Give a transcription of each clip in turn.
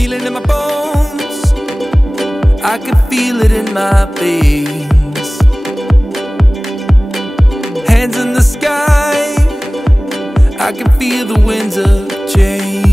feel it in my bones. I can feel it in my veins. Hands in the sky. I can feel the winds of change.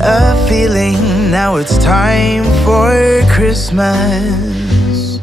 A feeling, now it's time for Christmas.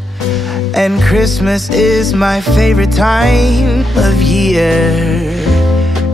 And Christmas is my favorite time of year.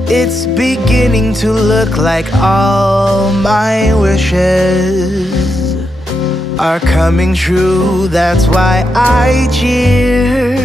It's beginning to look like all my wishes are coming true. That's why I cheer.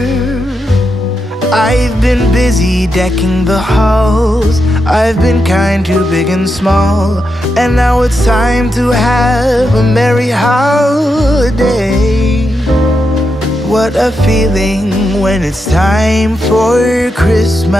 I've been busy decking the halls. I've been kind to big and small. And now it's time to have a merry holiday. What a feeling when it's time for Christmas.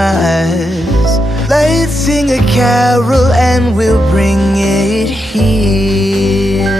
Let's sing a carol and we'll bring it here.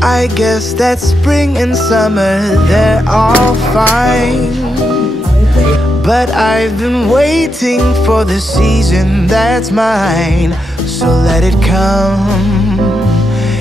I guess that spring and summer, they're all fine. But I've been waiting for the season that's mine. So let it come.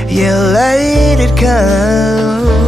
Yeah, let it come.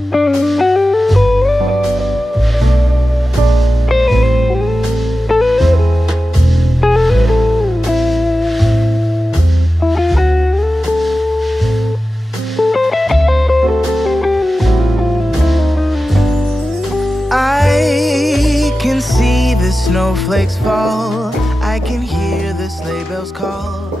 Snowflakes fall. I can hear the sleigh bells call.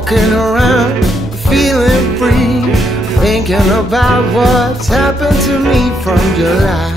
Walking around, feeling free, thinking about what's happened to me from July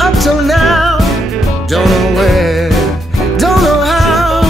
up till now. Don't know where, don't know how.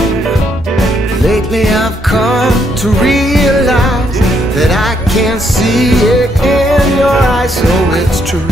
Lately I've come to realize that I can see it in your eyes, so it's true.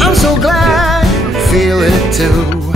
I'm so glad you feel it too.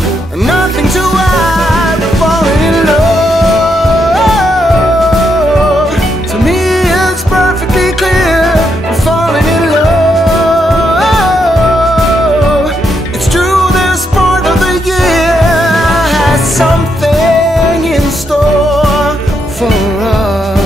For us.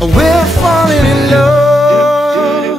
We're falling in love.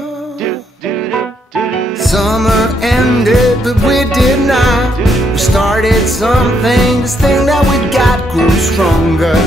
Summer ended, but we did not. We started something. This thing that we got grew stronger.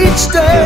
Each day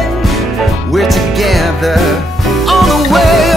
we're together. On the way,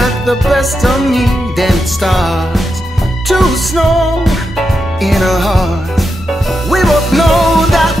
got the best of me. Then it starts to snow in our hearts. We both know that